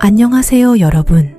안녕하세요, 여러분.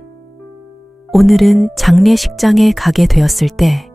오늘은 장례식장에 가게 되었을 때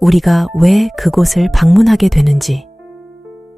우리가 왜 그곳을 방문하게 되는지,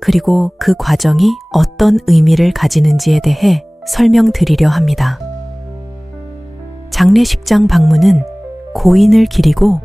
그리고 그 과정이 어떤 의미를 가지는지에 대해 설명드리려 합니다. 장례식장 방문은 고인을 기리고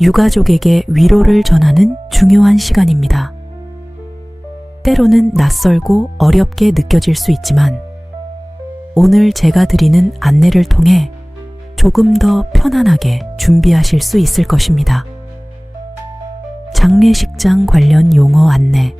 유가족에게 위로를 전하는 중요한 시간입니다. 때로는 낯설고 어렵게 느껴질 수 있지만 오늘 제가 드리는 안내를 통해 조금 더 편안하게 준비하실 수 있을 것입니다. 장례식장 관련 용어 안내.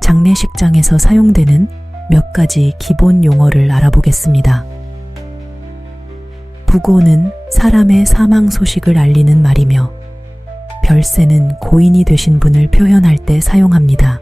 장례식장에서 사용되는 몇 가지 기본 용어를 알아보겠습니다. 부고는 사람의 사망 소식을 알리는 말이며 별세는 고인이 되신 분을 표현할 때 사용합니다.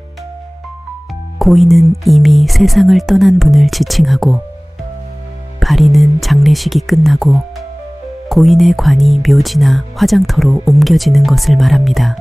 고인은 이미 세상을 떠난 분을 지칭하고 발인은 장례식이 끝나고 고인의 관이 묘지나 화장터로 옮겨지는 것을 말합니다.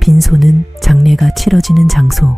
빈소는 장례가 치러지는 장소,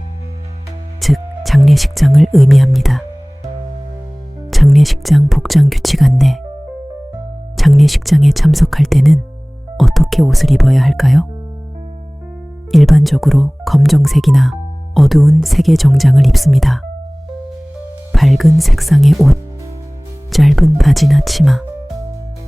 즉 장례식장을 의미합니다. 장례식장 복장 규칙 안내. 장례식장에 참석할 때는 어떻게 옷을 입어야 할까요? 일반적으로 검정색이나 어두운 색의 정장을 입습니다. 밝은 색상의 옷, 짧은 바지나 치마,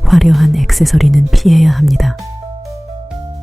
화려한 액세서리는 피해야 합니다.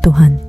또한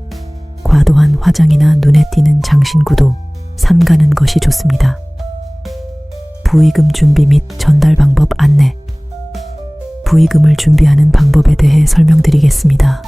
과도한 화장이나 눈에 띄는 장신구도 삼가는 것이 좋습니다. 부의금 준비 및 전달 방법 안내. 부의금을 준비하는 방법에 대해 설명드리겠습니다.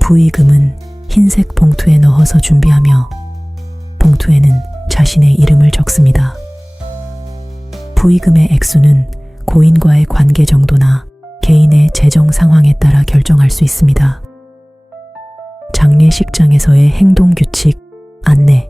부의금은 흰색 봉투에 넣어서 준비하며 봉투에는 자신의 이름을 적습니다. 부의금의 액수는 고인과의 관계 정도나 개인의 재정 상황에 따라 결정할 수 있습니다. 장례식장에서의 행동 규칙 안내.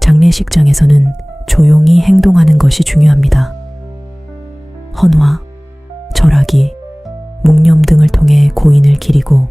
장례식장에서는 조용히 행동하는 것이 중요합니다. 헌화, 절하기, 묵념 등을 통해 고인을 기리고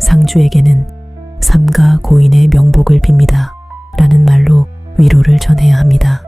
상주에게는 삼가 고인의 명복을 빕니다. 라는 말로 위로를 전해야 합니다.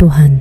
또한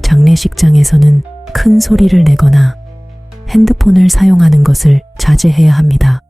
장례식장에서는 큰 소리를 내거나 핸드폰을 사용하는 것을 자제해야 합니다.